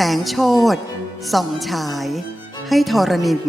แสงโชตส่องฉายให้ทรณิน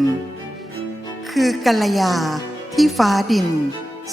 คือกัลยาที่ฟ้าดิน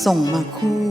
ส่งมาคู่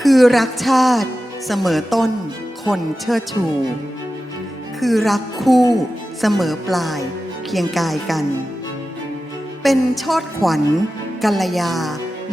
คือรักชาติเสมอต้นคนเชิดชู คือรักคู่เสมอปลายเคียงกายกัน เป็นชอดขวัญกัลยา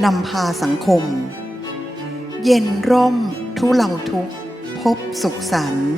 นำพาสังคม เย็นร่มทุเลาทุกพบสุขสันต์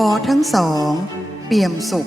ขอทั้งสอง เปี่ยมสุข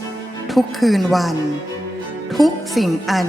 ทุกคืนวัน ทุกสิ่งอัน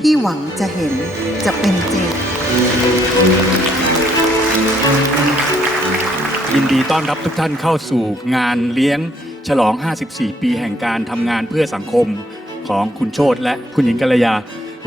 ที่หวังจะเห็นจะเป็นจริง ยินดีต้อนรับทุกท่านเข้าสู่งานเลี้ยงฉลอง 54 ปีแห่งการทำงานเพื่อสังคมของคุณโชตและคุณหญิงกัลยา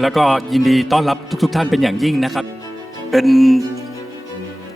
แล้วก็ยินดีต้อนรับทุกๆท่านเป็นอย่างยิ่งนะครับ เป็น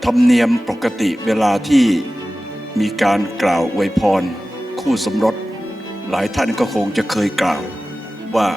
ธรรมเนียมปกติเวลาที่ มีการกล่าวอวยพร คู่สมรส หลายท่านก็คงจะเคยกล่าว ว่า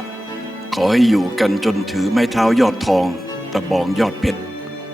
ขอให้อยู่กันจนถือไม้เท้ายอดทองตะบองยอดเพชร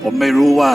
ผมไม่รู้ว่า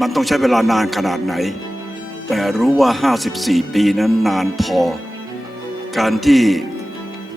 มันต้องใช้เวลานานขนาดไหน แต่รู้ว่า 54 ปีนั้นนานพอ การที่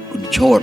คุณโชต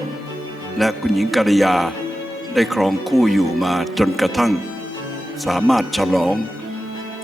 และคุณหญิงกัลยาได้ครองคู่อยู่มาจนกระทั่ง สามารถฉลอง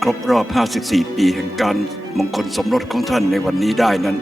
ครบรอบ 54 ปีแห่งการ มงคลสมรสของท่านในวันนี้ได้นั้น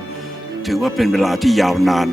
ถือว่าเป็นเวลาที่ยาวนาน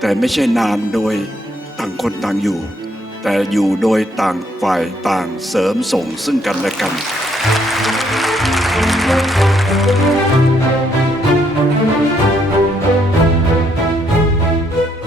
แต่ไม่ใช่นานโดยต่างคนต่างอยู่ แต่อยู่โดยต่างฝ่ายต่างเสริมส่งซึ่งกันและกัน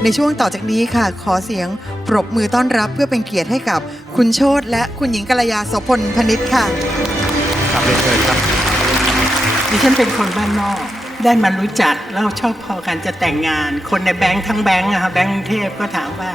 ในช่วงต่อจากนี้ค่ะ ขอเสียงปรบมือต้อนรับเพื่อเป็นเกียรติให้กับคุณโชตและคุณหญิงกัลยาโสพลพนิษฐ์ค่ะ ครับเรียนเชิญครับ ดิฉันเป็นคนบ้านนอก ได้มารู้จักแล้วชอบพอกันจะแต่งงาน คนในแบงค์ทั้งแบงค์นะคะแบงค์กรุงเทพก็ถามว่า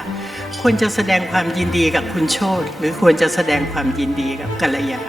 ควรจะแสดงความยินดีกับคุณโชตหรือควรจะแสดงความยินดีกับกัลยา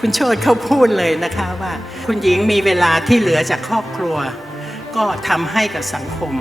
คุณโชตเขาพูดเลยนะคะว่า คุณหญิงมีเวลาที่เหลือจากครอบครัว ก็ทำให้กับสังคม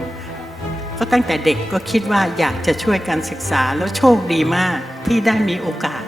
ก็ตั้งแต่เด็กก็คิดว่าอยากจะช่วยการศึกษาแล้วโชคดีมากที่ได้มีโอกาส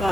ก็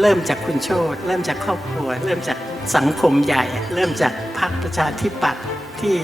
เริ่มจากคุณโชตเริ่มจากครอบครัว เริ่มจาก สังคมใหญ่ เริ่มจากพรรคประชาธิปัตย์ที่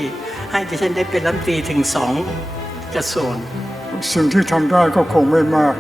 ให้ดิฉันได้เป็นรัฐมนตรีถึงสองกระทรวงสิ่งที่ทำได้ก็คงไม่มาก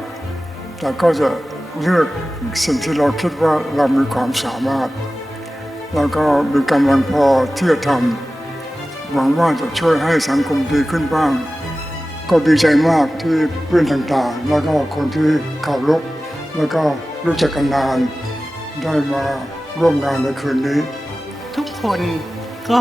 แต่ก็จะเลือกสิ่งที่เราคิดว่าเรามีความสามารถ แล้วก็มีกำลังพอที่จะทำหวังว่าจะช่วยให้สังคมดีขึ้นบ้าง ก็ดีใจมากที่เพื่อนต่างๆ แล้วก็คนที่ข่าวรบแล้วก็รู้จักกันนานได้มา ร่วมงานในคืนนี้ ทุกคนก็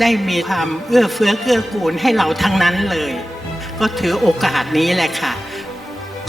ได้มีความเอื้อเฟื้อเกื้อกูลให้เราทั้งนั้นเลย ก็ถือโอกาสนี้แหละค่ะ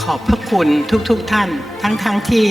ขอบพระคุณทุกๆทท่าน ทั้งๆทที่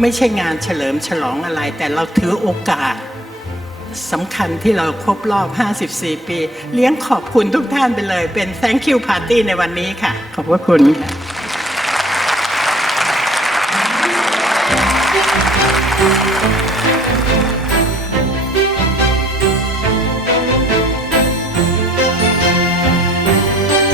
ไม่ใช่งานเฉลิมฉลองอะไร แต่เราถือโอกาสสำคัญที่เราครบรอบ 54 ปี เลี้ยงขอบคุณทุกท่านไปเลย เป็น thank you party ในวันนี้ค่ะ ขอบพระคุณค่ะ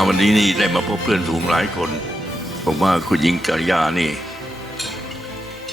มาวันนี้นี่ได้มาพบเพื่อนฝูงหลายคน ผมว่าคุณหญิงกัลยานี่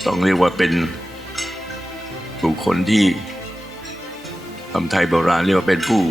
ต้องเรียกว่าเป็นบุคคลที่คำไทยโบราณเรียกว่าเป็นผู้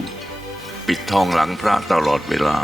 ปิดทองหลังพระตลอดเวลา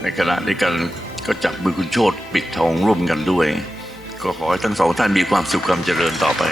ในขณะเดียวกันก็จับมือคุณโชตปิดทองร่วมกันด้วย ก็ขอให้ทั้งสองท่านมีความสุขความเจริญต่อไป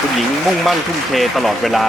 คุณหญิงมุ่งมั่นทุ่มเทตลอดเวลา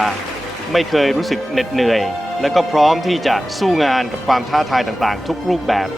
ไม่เคยรู้สึกเหน็ดเหนื่อย และก็พร้อมที่จะสู้งานกับความท้าทายต่างๆ ทุกรูปแบบ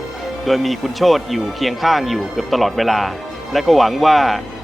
โดยมีคุณโชตอยู่เคียงข้างอยู่เกือบตลอดเวลา และก็หวังว่า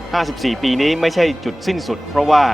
54 ปีนี้ไม่ใช่จุดสิ้นสุด เพราะว่า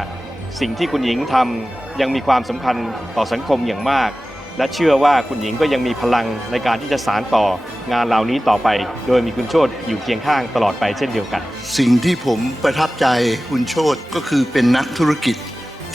สิ่งที่คุณหญิงทำยังมีความสำคัญต่อสังคมอย่างมาก และเชื่อว่าคุณหญิงก็ยังมีพลังในการที่จะสานต่องานเหล่านี้ต่อไป โดยมีคุณโชตอยู่เคียงข้างตลอดไปเช่นเดียวกัน สิ่งที่ผมประทับใจคุณโชตก็คือเป็นนักธุรกิจ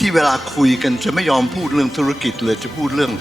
ที่เวลาคุยกันจะไม่ยอมพูดเรื่องธุรกิจเลยจะพูดเรื่อง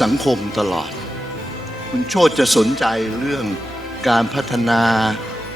สังคมตลอด คุณโชตจะสนใจเรื่องการพัฒนา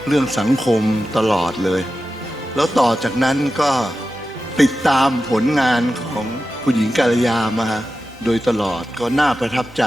เรื่องสังคมตลอดเลย แล้วต่อจากนั้นก็ติดตามผลงานของคุณหญิงกาลยามา โดยตลอดก็น่าประทับใจ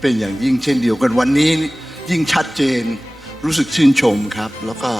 เป็นอย่างยิ่งเช่นเดียวกันวันนี้ยิ่งชัดเจนรู้สึกชื่นชมครับ แล้วก็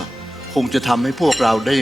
คงจะทำให้พวกเราได้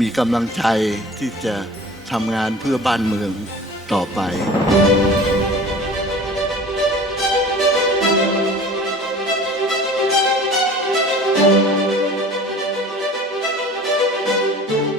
มีกำลังใจที่จะ ทำงานเพื่อบ้านเมืองต่อไป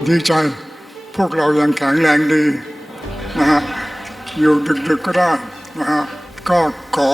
ดีใจ พวกเรายังแข็งแรงดีนะฮะ อยู่ดึกๆก็ได้นะฮะ ก็ขอ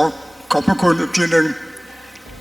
ขอบพระคุณอีกทีหนึ่ง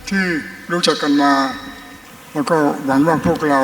ที่รู้จักกันมา แล้วก็หวังว่าพวกเรา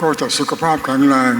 ก็จะสุขภาพแข็งแรง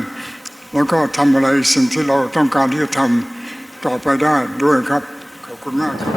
แล้วก็ทำอะไรสิ่งที่เราต้องการที่จะทำต่อไปได้ด้วยครับ ขอบคุณมากครั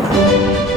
บ